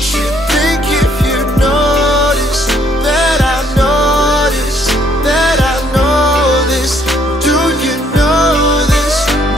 you think if you notice that I notice that I know this. Do you know this?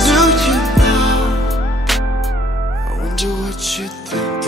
Do you know? I wonder what you think.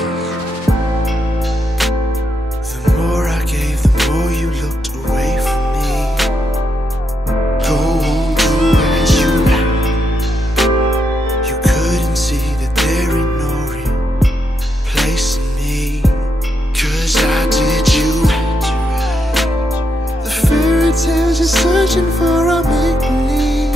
Searching for make believe.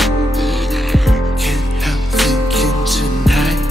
Can't help thinking tonight.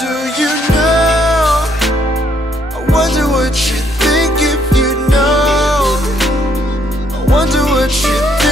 Do you know? I wonder what you think if you know. I wonder what you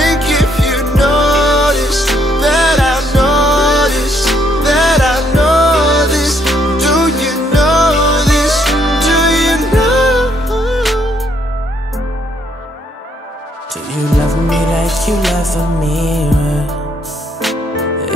Do you love me like you love me?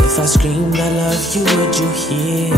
If I screamed I love you, would you hear?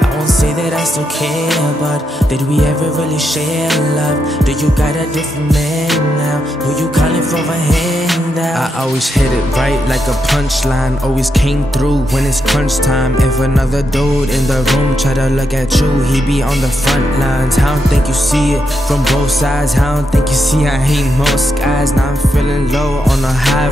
I won't say that I still care, but did we ever really share love? Do you got a different man now? Who you calling for a handout? I always hit it right like a punchline. Always came through when it's crunch time. If another dude in the room try to look at you, he be on the front lines. I don't think you see it from both sides. I don't think you see I ain't most guys. Now I'm feeling low on a high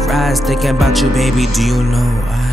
rise. Thinking about you, baby. Do you know I?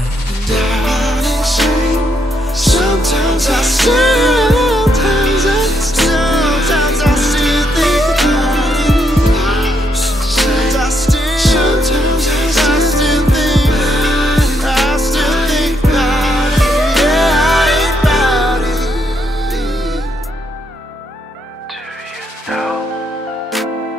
Down insane. Sometimes I